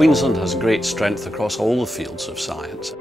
Queensland has great strength across all the fields of science,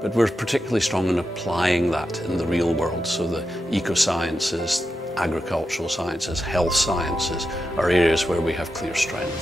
but we're particularly strong in applying that in the real world. So the eco-sciences, agricultural sciences, health sciences are areas where we have clear strength.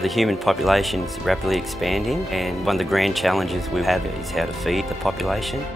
The human population is rapidly expanding and one of the grand challenges we have is how to feed the population.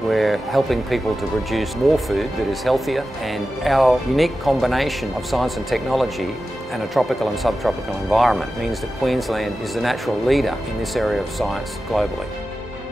We're helping people to produce more food that is healthier and our unique combination of science and technology and a tropical and subtropical environment means that Queensland is the natural leader in this area of science globally.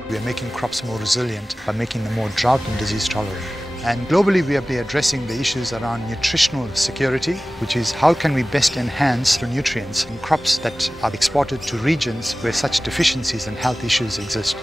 We are making crops more resilient by making them more drought and disease tolerant. And globally, we are addressing the issues around nutritional security, which is how can we best enhance the nutrients in crops that are exported to regions where such deficiencies and health issues exist.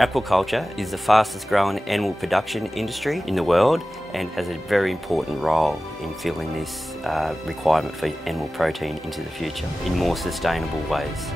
Aquaculture is the fastest growing animal production industry in the world and has a very important role in filling this uh, requirement for animal protein into the future in more sustainable ways.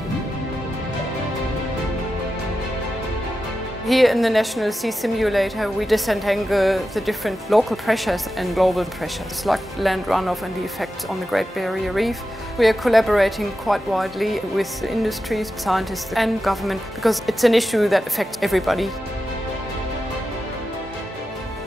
Here in the National Sea Simulator we disentangle the different local pressures and global pressures like land runoff and the effects on the Great Barrier Reef. We are collaborating quite widely with industries, scientists and government because it's an issue that affects everybody.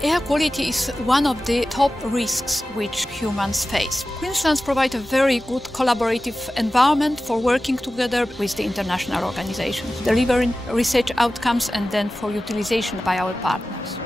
Air quality is one of the top risks which humans face. Queensland provides a very good collaborative environment for working together with the international organizations, delivering research outcomes and then for utilization by our partners.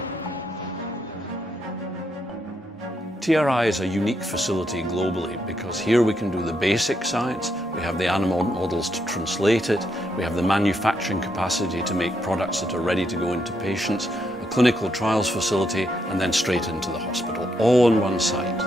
TRI is a unique facility globally because here we can do the basic science, we have the animal models to translate it, we have the manufacturing capacity to make products that are ready to go into patients, a clinical trials facility and then straight into the hospital, all on one site.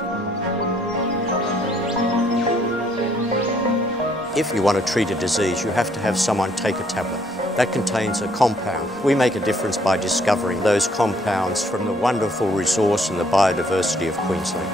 If you want to treat a disease, you have to have someone take a tablet. That contains a compound. We make a difference by discovering those compounds from the wonderful resource and the biodiversity of Queensland.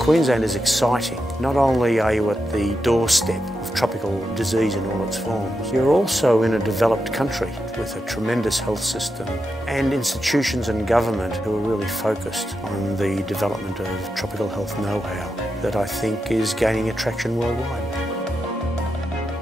Queensland is exciting. Not only are you at the doorstep of tropical disease in all its forms, you're also in a developed country with a tremendous health system and institutions and government who are really focused on the development of tropical health know-how that I think is gaining attraction worldwide.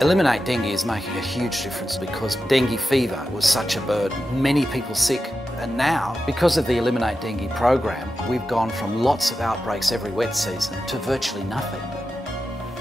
Eliminate dengue is making a huge difference because dengue fever was such a burden. Many people sick. And now, because of the Eliminate Dengue program, we've gone from lots of outbreaks every wet season to virtually nothing.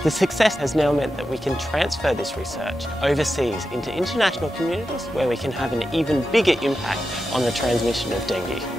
The success has now meant that we can transfer this research overseas into international communities where we can have an even bigger impact on the transmission of dengue.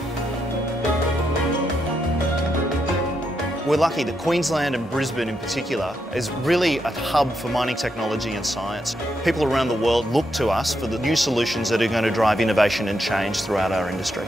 We're lucky that Queensland and Brisbane in particular is really a hub for mining technology and science. People around the world look to us for the new solutions that are going to drive innovation and change throughout our industry.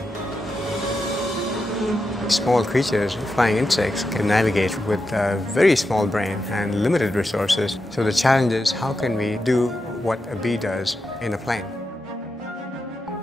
Small creatures, flying insects, can navigate with a very small brain and limited resources. So the challenge is how can we do what a bee does in a plane?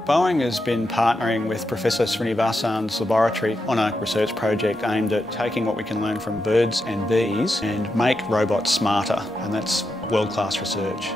Boeing has been partnering with Professor Srinivasan's laboratory on a research project aimed at taking what we can learn from birds and bees and make robots smarter, and that's world-class research.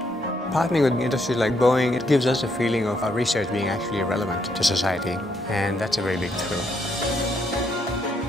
Partnering with industries like Boeing, it gives us a feeling of our research being actually relevant to society, and that's a very big thrill.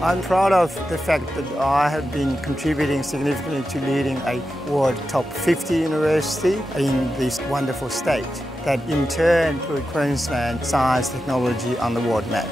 I'm proud of the fact that I have been contributing significantly to leading a world top 50 university in this wonderful state that in turn put Queensland science technology on the world map.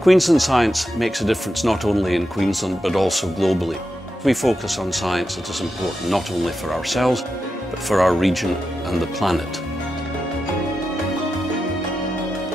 Queensland science makes a difference not only in Queensland but also globally. We focus on science that is important not only for ourselves but for our region and the planet.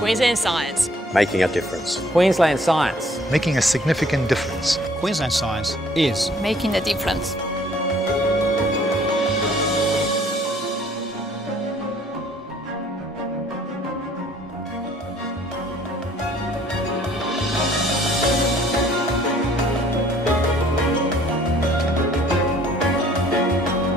Queensland Science. Making a difference. Queensland Science. Making a significant difference. Queensland Science is making a difference.